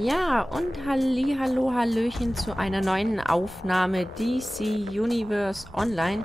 Ja, und Halli, hallo, hallöchen zu einer neuen Aufnahme DC Universe Online.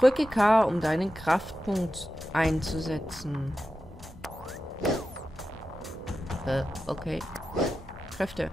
Drücke K, um deinen Kraftpunkt einzusetzen. Äh, okay. Kräfte.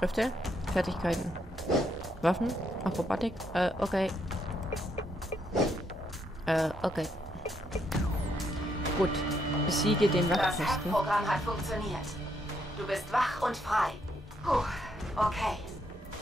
Kräfte? Fertigkeiten. Waffen? Akrobatik? Äh, okay. Äh, okay. Gut. Besiege den Das Wachposten. Hackprogramm hat funktioniert. Du bist wach und frei. Puh, okay.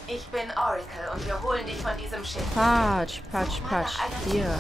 Ich bin Oracle und wir holen dich von diesem Schiff. Patsch, patsch, patsch. Hier.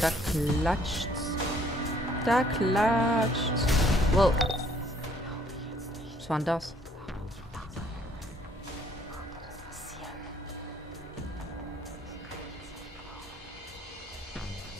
Da klatscht's. Da klatscht's. Wow. Was war denn das?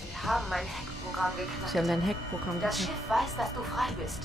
Sie haben mein Hackprogramm geknackt. Sie haben dein Hackprogramm Das geknackt. Schiff weiß, dass du frei bist.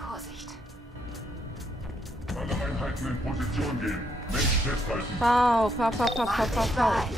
Vorsicht. Alle Einheiten in Position gehen. Mensch festhalten. Pau, pau, pau, pau, Mach pau, dich pau, pau. bereit.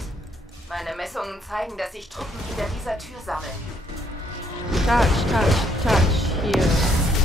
Meine Messungen zeigen, dass sich Truppen hinter dieser Tür sammeln. Touch, touch, touch. Hier.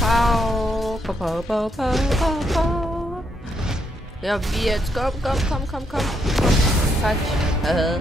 Pau, pau, pau, pau, pau, pau, pau. Ja, wie jetzt? Komm, komm, komm, komm, komm. komm. Touch. Äh.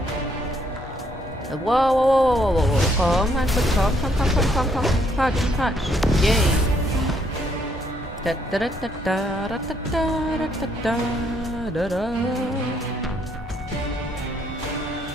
Wow, wow, wow, wow, wow, wow. Komm, einfach, komm, komm, komm, komm, komm, komm. Touch, touch. Yay. Da,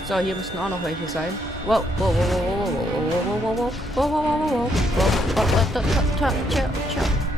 So, hier müssten auch noch welche sein.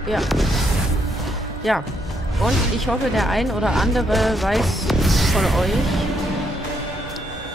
Ja. Ja. Und ich hoffe, der ein oder andere weiß von euch,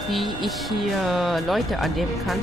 wie ich hier Leute annehmen kann.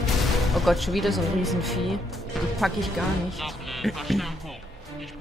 Oh Gott, schon wieder so ein Riesenvieh. Die packe ich gar nicht.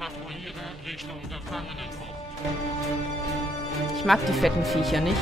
Ich patrouilliere Richtung Gefangenenbucht. Ich mag die fetten Viecher nicht.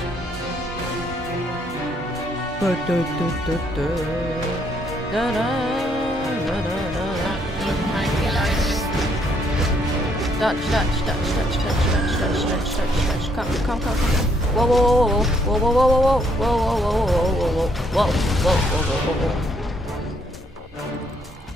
Stadt, Stadt, Stadt, Stadt, Stadt, Stadt, Stadt, Stadt, Stadt, Stadt. Komm, komm, komm, komm. Wow, wow, wow, wow, wow, wow, wow, wow, wow, wow, wow, wow, wow, wow, wow, wow, wow, wow.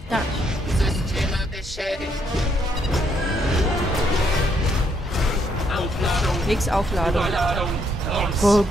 Touch. Systeme beschädigt. Nix Aufladung. Überladung, Box. Ups.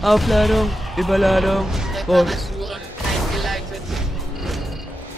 Aufladung, Überladung, eingeleitet.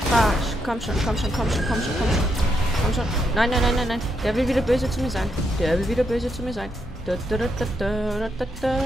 Quatsch. Komm schon, komm schon, komm schon, komm schon, komm schon. Komm schon. Nein, nein, nein, nein, nein. Der will wieder böse zu mir sein. Der will wieder böse zu mir sein. Da, da, da, da, da, da, da.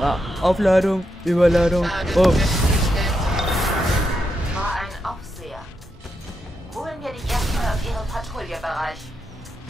Ah, Aufladung, Überladung, festgestellt. War ein Aufseher. Holen wir dich erstmal auf ihren Patrouillebereich.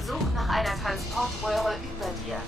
Such nach einer Transportröhre über dir.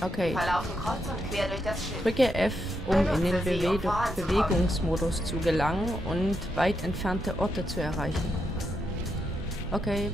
Okay. Verlaufen kreuz und quer durch das Schiff. Drücke F, um in den Bewe Bewegungsmodus zu gelangen und weit entfernte Orte zu erreichen. Okay.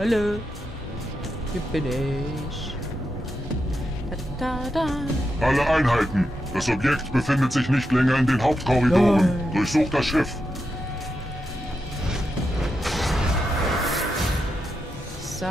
Hallo. Hier bin ich. Da, da, da. Alle Einheiten. Das Objekt befindet sich nicht länger in den Hauptkorridoren. Durchsucht das Schiff. So.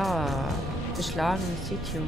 Beschlagenes Sitium.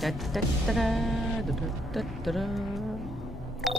Da, da, da, da, da, da, da, da.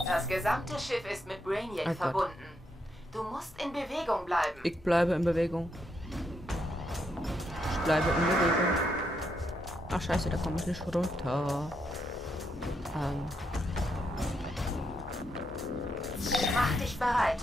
Das gesamte Schiff ist mit Brainiac Oh Gott. verbunden. Du musst in Bewegung bleiben. Ich bleibe in Bewegung. Ich bleibe in Bewegung. Ach scheiße, da komme ich nicht runter. Ähm, Mach dich bereit.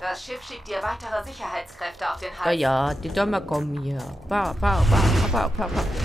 Das Schiff schickt dir weitere Sicherheitskräfte auf den ja, Hals. ja, die Dämmer kommen hier. Bau, bau, bau.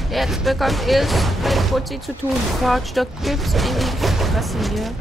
Jetzt bekommt es mit Fuzzi zu tun. Da gibt's in die Fresse hier.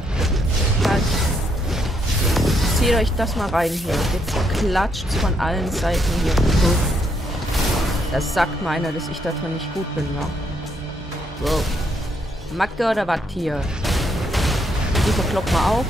Quatsch. Zieht euch das mal rein hier. Jetzt klatscht's von allen Seiten hier. Das sagt meiner, dass ich da drin nicht gut bin, wa? Wow. Macke oder was hier? Die verkloppt mal auf.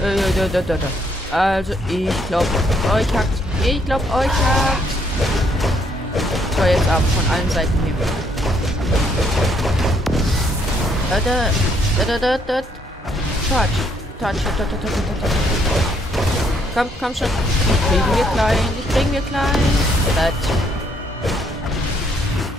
Äh, äh, da, da, da, da. Also, ich glaub, euch hackt. Ich glaub, euch hackt. So, jetzt ab von allen Seiten hier. Touch. Touch, touch. Komm, komm schon. Ich kriegen wir klein. Ich kriegen wir klein. Touch.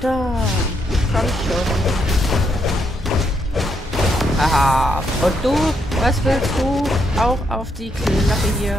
Da. Komm schon. Aha. Und du? Was willst du? Auch auf die Klappe hier.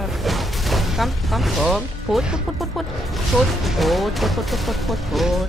Komm, komm, komm. Put, put, put, put, put. Put, put, put, put, put, put, put, put.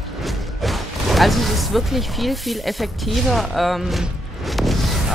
Also es ist wirklich viel, viel effektiver, ähm,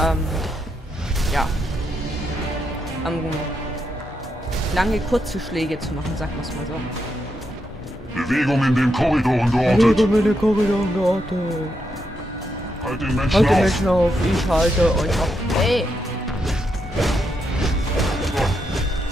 ähm, ja, ähm, lange kurze Schläge zu machen, sagen wir es mal so. Bewegung in den Korridoren geortet. in den Korridoren geortet. Halt den Menschen Halte auf. Menschen auf, ich halte euch auf. Ey!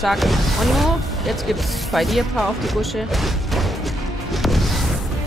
Zack. Und nur, jetzt gibt's bei dir ein paar auf die Busche.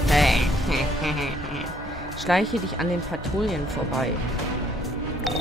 Hey. Schleiche dich an den Patrouillen vorbei.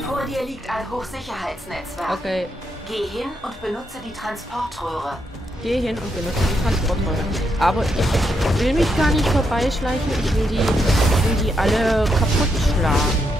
Vor dir liegt ein Hochsicherheitsnetzwerk. Okay. Geh hin und benutze die Transportröhre. Geh hin und benutze die Transportröhre. Aber ich will mich gar nicht vorbeischleichen. Ich will die, will die alle kaputt schlagen.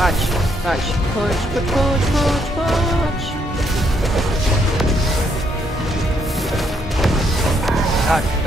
Quatsch, Quatsch, Quatsch, Quatsch, Quatsch, Quatsch,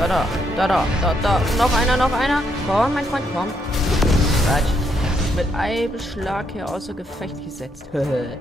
Da, da, da, da, da, da. Noch einer, noch einer. Komm, mein Freund, komm. Quatsch. Mit einem Schlag hier außer Gefecht gesetzt. hey.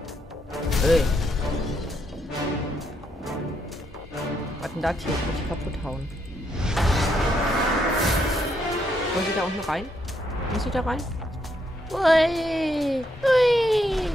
Was denn das hier? Muss ich kaputt hauen. Wollen Sie da unten rein? Muss ich da rein? Ui! Ui!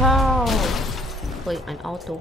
Wow! Ui, ein Auto.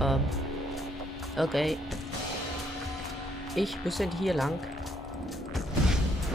Ähm. Okay. Ich müssen hier lang.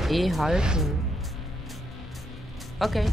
E halten. Okay.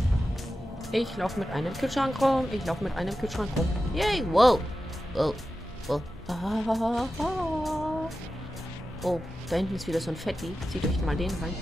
Ich laufe mit einem Kühlschrank rum. Ich laufe mit einem Kühlschrank rum. Yay! Wow! Oh. Oh. Ah, ah. Oh, da hinten ist wieder so ein Fetti. Zieht euch mal den rein.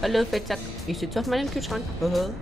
Hallo, Fettsack. Ich sitze auf meinem Kühlschrank. Ähm.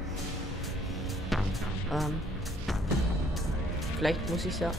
Vielleicht muss ich ja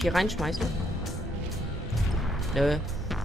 hier reinschmeißen. Nö.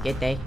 Geht nicht.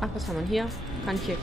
Ach, was haben wir hier? Kann ich hier...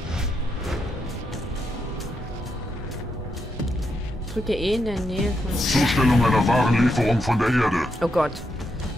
Drücke E in der Nähe von... Zustellung einer Warenlieferung von der Erde. Oh Gott.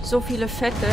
So viele Fette.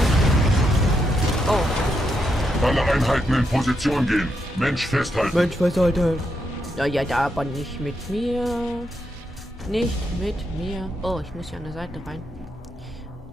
Oh. Alle Einheiten in Position gehen. Mensch festhalten. Mensch, was sollte? Ja, ja, ja, aber nicht mit mir. Nicht mit mir. Oh, ich muss hier an der Seite rein.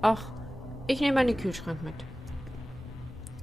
Ach, ich nehme meinen Kühlschrank mit.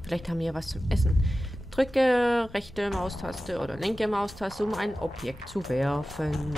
Vielleicht haben wir was zum Essen. Drücke rechte Maustaste oder linke Maustaste, um ein Objekt zu werfen.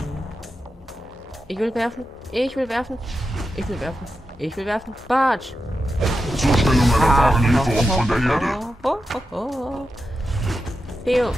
Ich will werfen. Ich will werfen. Ich will werfen. Ich will werfen. Batsch. Zustellung einer Warenlieferung von der Erde. Oh, oh, oh. Theo.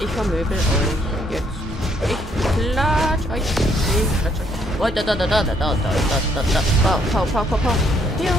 Ich vermöbel euch jetzt. Ich klatsch euch. Ich klatsch euch. Oh, da, da, da, da, da, da, da, da, da, da. Pau, pau, pau, pau, pau. Theo.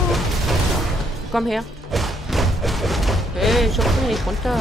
Komm her. Hey, schubst mich nicht runter.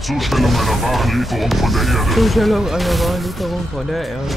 Zustellung einer Warenlieferung von der Erde. Zustellung einer Warenlieferung von der Erde.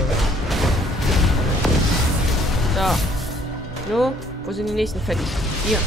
Da. No, wo sind die nächsten Fettis? Hier.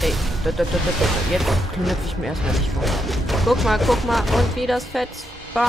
Ey, da, da, da, da, da. Jetzt knüpfe ich mir erstmal nicht vor. Guck mal, guck mal. Und wie das Fett. Bam.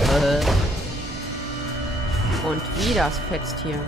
Äh. Und wie das fetzt hier. Ja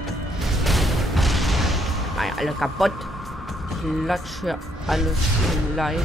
alle kaputt. Klatsche alles klein.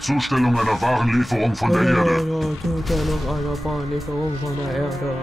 Zustellung einer Warenlieferung von der Erde. Zustellung einer Warenlieferung von der Erde.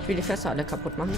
Ich will die Fässer alle kaputt machen.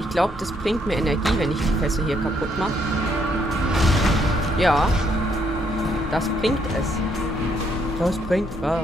Ich glaube, das bringt mir Energie, wenn ich die Fässer hier kaputt mache. Ja. Das bringt es. Das bringt was.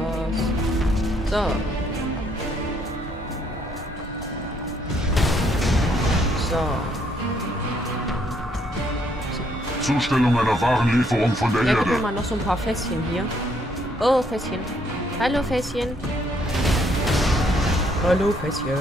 So. So. Zustellung einer Warenlieferung von der Ja, Erde. mal, noch so ein paar Fässchen hier. Oh, Fässchen. Hallo, Fässchen. Hallo, Fässchen.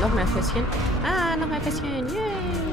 Noch mehr Fässchen. Ah, noch mehr Fässchen. Yay.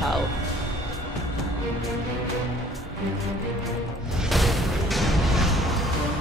Au.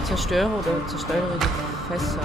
Zerstöre oder zerstöre die Fässer.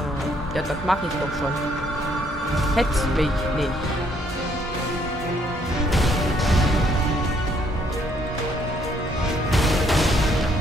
Ja, das mache ich doch schon. Hetz mich nicht.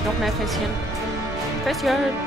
Noch mehr Fässchen. Festgehalten.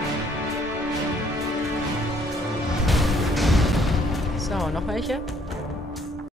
So, noch welche?